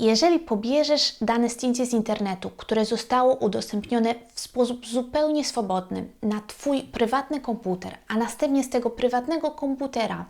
Jeżeli pobierzesz dane zdjęcie z internetu, które zostało udostępnione w sposób zupełnie swobodny na Twój prywatny komputer, a następnie z tego prywatnego komputera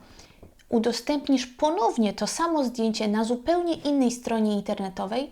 udostępnisz ponownie to samo zdjęcie na zupełnie innej stronie internetowej,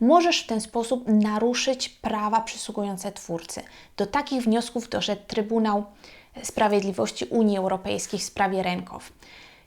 możesz w ten sposób naruszyć prawa przysługujące twórcy. Do takich wniosków doszedł Trybunał Sprawiedliwości Unii Europejskiej w sprawie Rękow.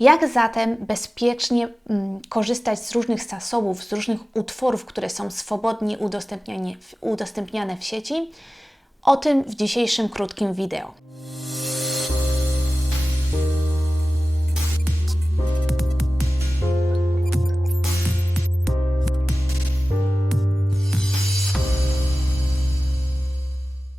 Jak zatem bezpiecznie mm, korzystać z różnych zasobów, z różnych utworów, które są swobodnie udostępniane, udostępniane w sieci? O tym w dzisiejszym krótkim wideo.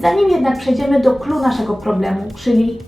Zanim jednak przejdziemy do clou naszego problemu, czyli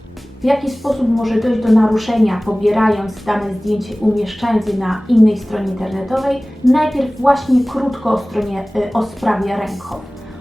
w jaki sposób może dojść do naruszenia, pobierając dane zdjęcie, umieszczając je na innej stronie internetowej, najpierw właśnie krótko o, stronie, y, o sprawie Rękow.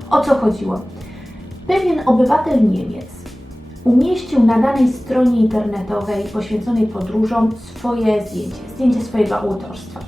O co chodziło? Pewien obywatel Niemiec umieścił na danej stronie internetowej poświęconej podróżom swoje zdjęcie, zdjęcie swojego autorstwa.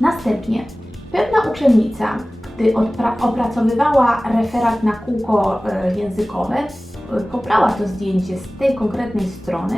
Następnie pewna uczennica, gdy opracowywała referat na kółko e, językowe, e, pobrała to zdjęcie z tej konkretnej strony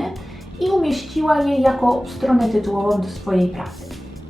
i umieściła je jako stronę tytułową do swojej pracy.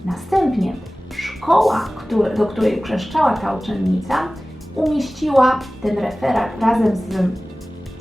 Następnie szkoła, do której uczęszczała ta uczennica, umieściła ten referat razem z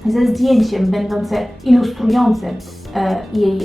ze zdjęciem będące ilustrujące e, jej,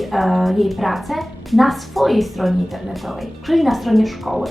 jej pracę na swojej stronie internetowej, czyli na stronie szkoły.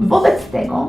Wobec tego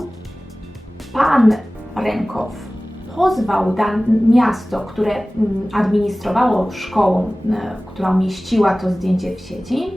pan Rękow pozwał miasto, które mm, administrowało szkołą, e, która umieściła to zdjęcie w sieci,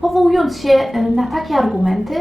powołując się e, na takie argumenty,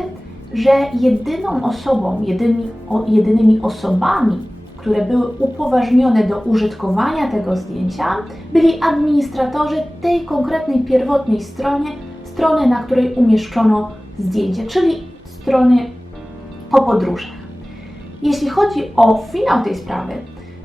że jedyną osobą, jedynymi, jedynymi osobami, które były upoważnione do użytkowania tego zdjęcia, byli administratorzy tej konkretnej pierwotnej stronie, strony, na której umieszczono zdjęcie, czyli strony o podróżach. Jeśli chodzi o finał tej sprawy,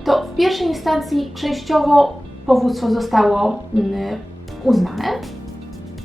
to w pierwszej instancji częściowo powództwo zostało mm, uznane,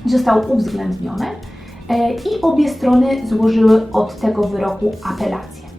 zostało uwzględnione e, i obie strony złożyły od tego wyroku apelację.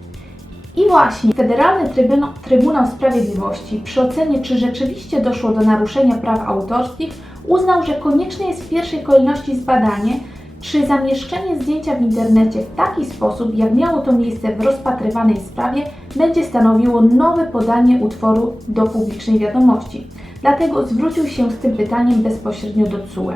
I właśnie Federalny Trybunał, Trybunał Sprawiedliwości przy ocenie, czy rzeczywiście doszło do naruszenia praw autorskich, uznał, że konieczne jest w pierwszej kolejności zbadanie, czy zamieszczenie zdjęcia w internecie w taki sposób, jak miało to miejsce w rozpatrywanej sprawie, będzie stanowiło nowe podanie utworu do publicznej wiadomości. Dlatego zwrócił się z tym pytaniem bezpośrednio do CUE.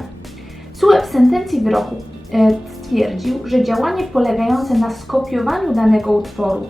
CUE w sentencji wyroku e, stwierdził, że działanie polegające na skopiowaniu danego utworu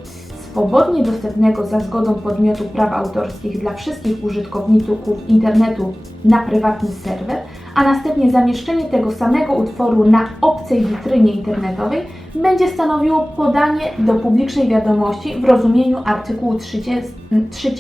swobodnie dostępnego za zgodą podmiotu praw autorskich dla wszystkich użytkowników internetu na prywatny serwer, a następnie zamieszczenie tego samego utworu na obcej witrynie internetowej będzie stanowiło podanie do publicznej wiadomości w rozumieniu artykułu 30, 3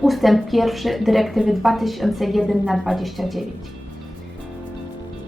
ustęp 1 dyrektywy 2001 na 29.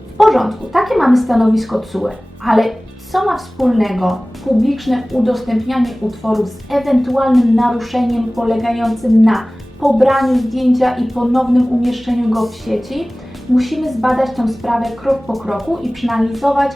W porządku, takie mamy stanowisko CUE, ale co ma wspólnego publiczne udostępnianie utworów z ewentualnym naruszeniem polegającym na pobraniu zdjęcia i ponownym umieszczeniu go w sieci? Musimy zbadać tę sprawę krok po kroku i przeanalizować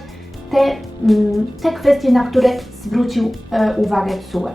te, mm, te kwestie, na które zwrócił e, uwagę CUE.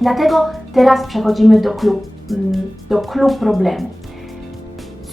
Dlatego teraz przechodzimy do klub, mm, do klub problemu.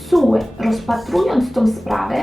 CUE, rozpatrując tą sprawę,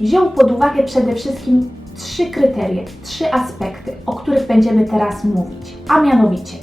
wziął pod uwagę przede wszystkim trzy kryteria, trzy aspekty, o których będziemy teraz mówić, a mianowicie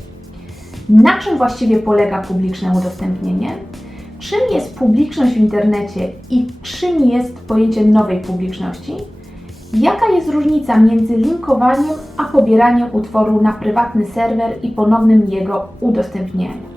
na czym właściwie polega publiczne udostępnienie, czym jest publiczność w internecie i czym jest pojęcie nowej publiczności, jaka jest różnica między linkowaniem a pobieraniem utworu na prywatny serwer i ponownym jego udostępnianiem.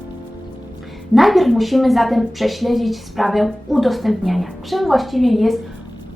Najpierw musimy zatem prześledzić sprawę udostępniania. Czym właściwie jest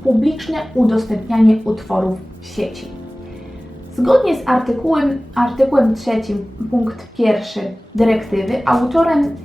publiczne udostępnianie utworów sieci? Zgodnie z artykułem, artykułem 3 punkt 1 dyrektywy autorem,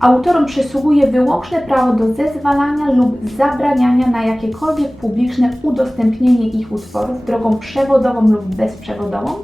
autorom przysługuje wyłączne prawo do zezwalania lub zabraniania na jakiekolwiek publiczne udostępnienie ich utworów drogą przewodową lub bezprzewodową,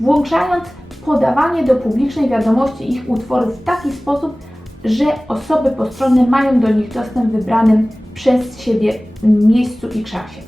włączając podawanie do publicznej wiadomości ich utworów w taki sposób, że osoby postronne mają do nich dostęp w wybranym przez siebie miejscu i czasie.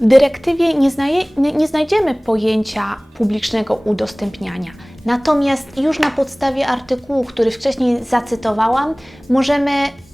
W dyrektywie nie, znaje, nie, nie znajdziemy pojęcia publicznego udostępniania. Natomiast już na podstawie artykułu, który wcześniej zacytowałam, możemy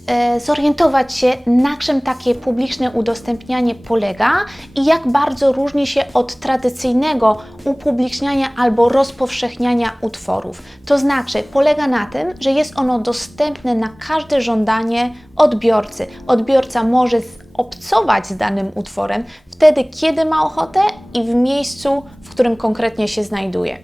e, zorientować się, na czym takie publiczne udostępnianie polega i jak bardzo różni się od tradycyjnego upubliczniania albo rozpowszechniania utworów. To znaczy, polega na tym, że jest ono dostępne na każde żądanie odbiorcy. Odbiorca może obcować z danym utworem wtedy, kiedy ma ochotę i w miejscu, w którym konkretnie się znajduje.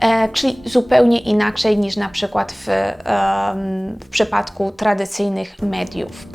E, czyli zupełnie inaczej niż na przykład w, em, w przypadku tradycyjnych mediów.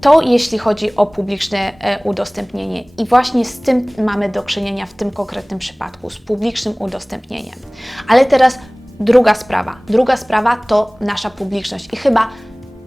To jeśli chodzi o publiczne e, udostępnienie i właśnie z tym mamy do czynienia w tym konkretnym przypadku, z publicznym udostępnieniem. Ale teraz druga sprawa. Druga sprawa to nasza publiczność i chyba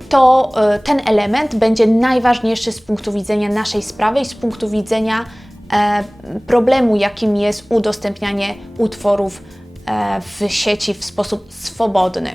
to e, ten element będzie najważniejszy z punktu widzenia naszej sprawy i z punktu widzenia e, problemu, jakim jest udostępnianie utworów e, w sieci w sposób swobodny.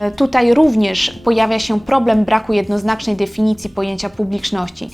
E, Tutaj również pojawia się problem braku jednoznacznej definicji pojęcia publiczności.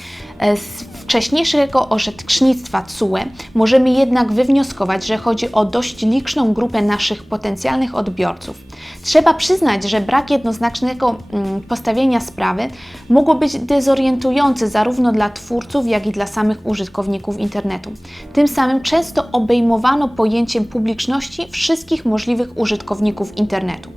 Wcześniejszego orzecznictwa CUE możemy jednak wywnioskować, że chodzi o dość liczną grupę naszych potencjalnych odbiorców. Trzeba przyznać, że brak jednoznacznego mm, postawienia sprawy mogło być dezorientujący zarówno dla twórców, jak i dla samych użytkowników internetu. Tym samym często obejmowano pojęciem publiczności wszystkich możliwych użytkowników internetu.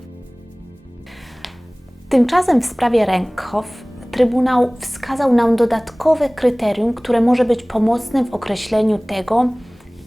Tymczasem w sprawie Renkhoff Trybunał wskazał nam dodatkowe kryterium, które może być pomocne w określeniu tego,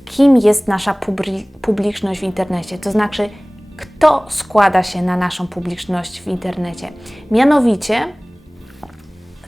kim jest nasza publi- publiczność w internecie, to znaczy kto składa się na naszą publiczność w internecie. Mianowicie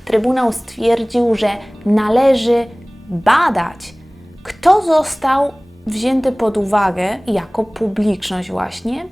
Trybunał stwierdził, że należy badać, kto został wzięty pod uwagę jako publiczność właśnie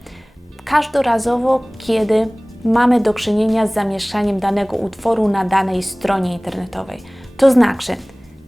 każdorazowo, kiedy mamy do czynienia z zamieszczaniem danego utworu na danej stronie internetowej. To znaczy,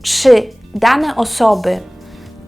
czy dane osoby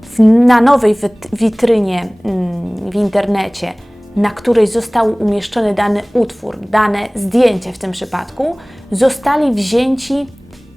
w, na nowej wit- witrynie mm, w internecie, na której został umieszczony dany utwór, dane zdjęcie w tym przypadku, zostali wzięci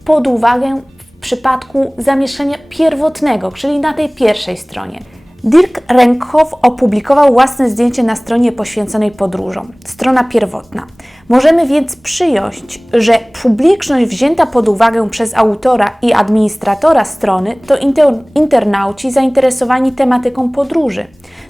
pod uwagę w przypadku zamieszczenia pierwotnego, czyli na tej pierwszej stronie. Dirk Renkhoff opublikował własne zdjęcie na stronie poświęconej podróżom, strona pierwotna. Możemy więc przyjąć, że publiczność wzięta pod uwagę przez autora i administratora strony to inter internauci zainteresowani tematyką podróży,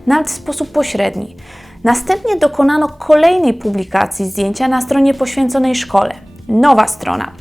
nawet w sposób pośredni. Następnie dokonano kolejnej publikacji zdjęcia na stronie poświęconej szkole. Nowa strona.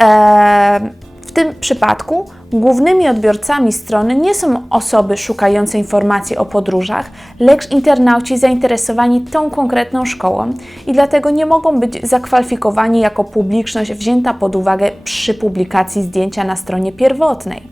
Eee, w tym przypadku głównymi odbiorcami strony nie są osoby szukające informacji o podróżach, lecz internauci zainteresowani tą konkretną szkołą i dlatego nie mogą być zakwalifikowani jako publiczność wzięta pod uwagę przy publikacji zdjęcia na stronie pierwotnej.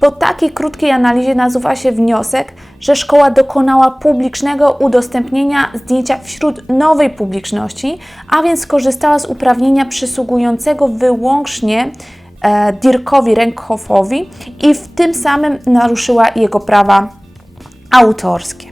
Po takiej krótkiej analizie nasuwa się wniosek, że szkoła dokonała publicznego udostępnienia zdjęcia wśród nowej publiczności, a więc skorzystała z uprawnienia przysługującego wyłącznie Dirkowi Renkhoffowi i w tym samym naruszyła jego prawa autorskie.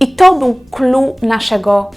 I to był clue naszego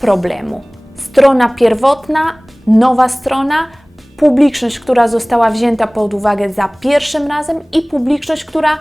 problemu. Strona pierwotna, nowa strona, publiczność, która została wzięta pod uwagę za pierwszym razem i publiczność, która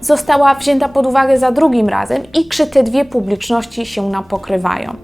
została wzięta pod uwagę za drugim razem i czy te dwie publiczności się nam pokrywają.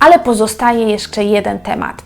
Ale pozostaje jeszcze jeden temat.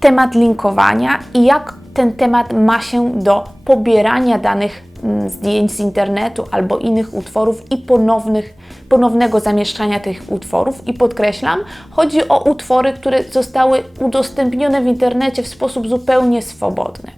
Temat linkowania i jak ten temat ma się do pobierania danych mm, zdjęć z internetu albo innych utworów i ponownych, ponownego zamieszczania tych utworów. I podkreślam, chodzi o utwory, które zostały udostępnione w internecie w sposób zupełnie swobodny.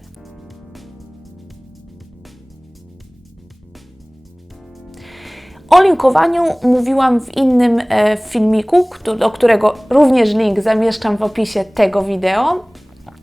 O linkowaniu mówiłam w innym e, filmiku, do którego również link zamieszczam w opisie tego wideo.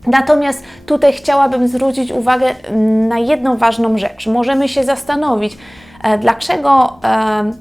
Natomiast tutaj chciałabym zwrócić uwagę mm, na jedną ważną rzecz. Możemy się zastanowić, e, dlaczego e,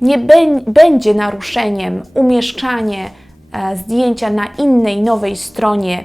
nie bę- będzie naruszeniem umieszczanie e, zdjęcia na innej, nowej stronie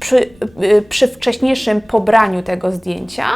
przy, y, przy wcześniejszym pobraniu tego zdjęcia,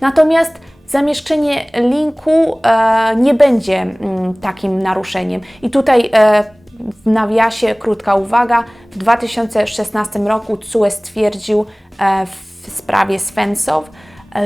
natomiast zamieszczenie linku e, nie będzie mm, takim naruszeniem. I tutaj e, w nawiasie krótka uwaga. W 2016 roku CUE stwierdził e, w sprawie Svensow,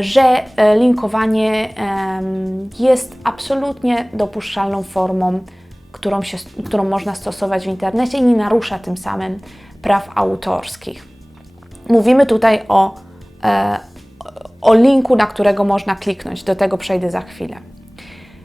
że e, linkowanie jest absolutnie dopuszczalną formą, którą, się, którą można stosować w internecie i nie narusza tym samym praw autorskich. Mówimy tutaj o, e, o linku, na którego można kliknąć. Do tego przejdę za chwilę.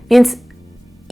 Więc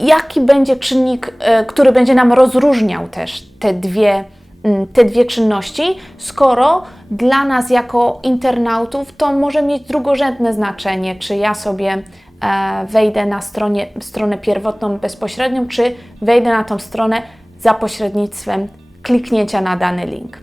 jaki będzie czynnik, e, który będzie nam rozróżniał też te dwie, mm, te dwie czynności, skoro dla nas jako internautów to może mieć drugorzędne znaczenie, czy ja sobie e, wejdę na stronie, stronę pierwotną bezpośrednią, czy wejdę na tą stronę za pośrednictwem kliknięcia na dany link.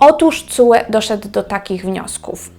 Otóż CUE doszedł do takich wniosków.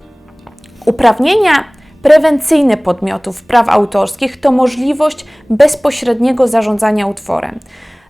Uprawnienia prewencyjne podmiotów praw autorskich to możliwość bezpośredniego zarządzania utworem.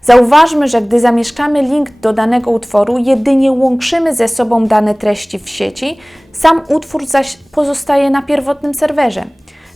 Zauważmy, że gdy zamieszczamy link do danego utworu, jedynie łączymy ze sobą dane treści w sieci, sam utwór zaś pozostaje na pierwotnym serwerze.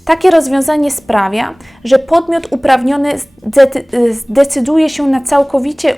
Takie rozwiązanie sprawia, że podmiot uprawniony zdecy- zdecyduje się na całkowicie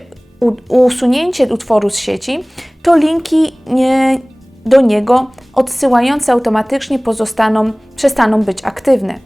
usunięcie utworu z sieci, to linki do niego odsyłające automatycznie pozostaną, przestaną być aktywne.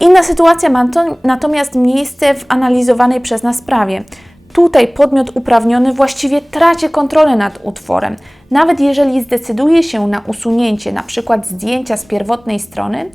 Inna sytuacja ma to, natomiast miejsce w analizowanej przez nas sprawie. Tutaj podmiot uprawniony właściwie traci kontrolę nad utworem. Nawet jeżeli zdecyduje się na usunięcie np. zdjęcia z pierwotnej strony,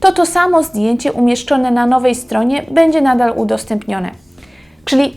to to samo zdjęcie umieszczone na nowej stronie będzie nadal udostępnione. Czyli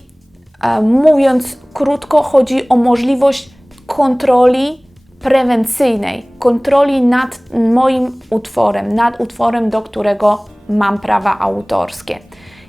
e, mówiąc krótko, chodzi o możliwość kontroli prewencyjnej, kontroli nad moim utworem, nad utworem, do którego mam prawa autorskie.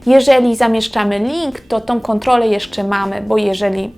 Jeżeli zamieszczamy link, to tą kontrolę jeszcze mamy, bo jeżeli,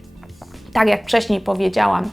tak jak wcześniej powiedziałam,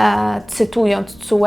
e, cytując CUE,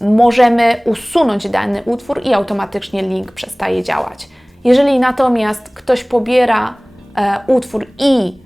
możemy usunąć dany utwór i automatycznie link przestaje działać. Jeżeli natomiast ktoś pobiera e, utwór i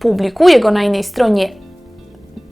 publikuje go na innej stronie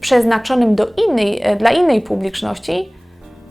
przeznaczonym do innej, e, dla innej publiczności,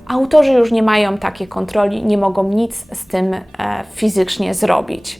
autorzy już nie mają takiej kontroli, nie mogą nic z tym e, fizycznie zrobić.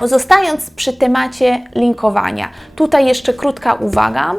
Pozostając przy temacie linkowania, tutaj jeszcze krótka uwaga.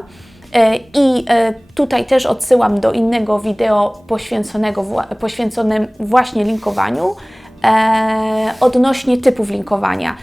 E, I tutaj też odsyłam do innego wideo poświęconego poświęconym właśnie linkowaniu odnośnie typów linkowania.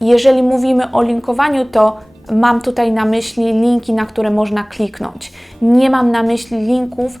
Jeżeli mówimy o linkowaniu, to mam tutaj na myśli linki, na które można kliknąć. Nie mam na myśli linków,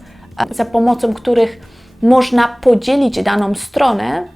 e, za pomocą których można podzielić daną stronę,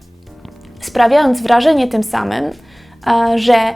sprawiając wrażenie tym samym, e, że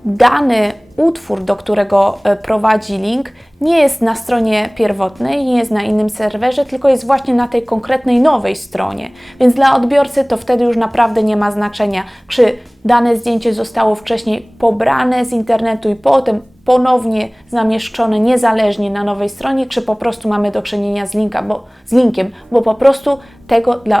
dany utwór, do którego e, prowadzi link, nie jest na stronie pierwotnej, nie jest na innym serwerze, tylko jest właśnie na tej konkretnej nowej stronie. Więc dla odbiorcy to wtedy już naprawdę nie ma znaczenia, czy dane zdjęcie zostało wcześniej pobrane z internetu i potem ponownie zamieszczone niezależnie na nowej stronie, czy po prostu mamy do czynienia z, linka, bo, z linkiem, bo po prostu tego dla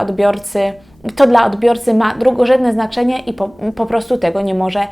odbiorcy, to dla odbiorcy ma drugorzędne znaczenie i po, po prostu tego nie może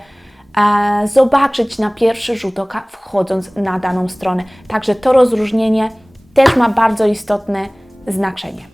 zobaczyć na pierwszy rzut oka, wchodząc na daną stronę. Także to rozróżnienie też ma bardzo istotne znaczenie.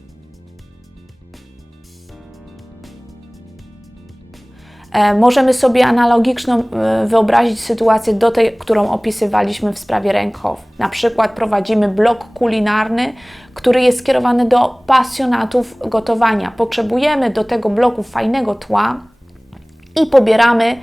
E, Możemy sobie analogiczną e, wyobrazić sytuację do tej, którą opisywaliśmy w sprawie rękow. Na przykład prowadzimy blog kulinarny, który jest skierowany do pasjonatów gotowania. Potrzebujemy do tego blogu fajnego tła i pobieramy e,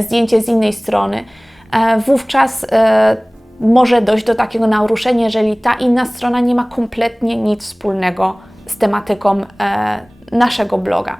zdjęcie z innej strony. E, Wówczas e, może dojść do takiego naruszenia, jeżeli ta inna strona nie ma kompletnie nic wspólnego z tematyką e, naszego bloga.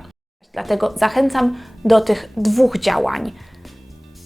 Dlatego zachęcam do tych dwóch działań.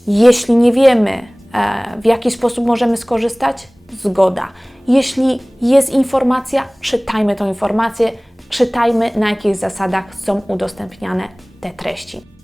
Jeśli nie wiemy, e, w jaki sposób możemy skorzystać, zgoda. Jeśli jest informacja, czytajmy tą informację, czytajmy na jakich zasadach są udostępniane te treści.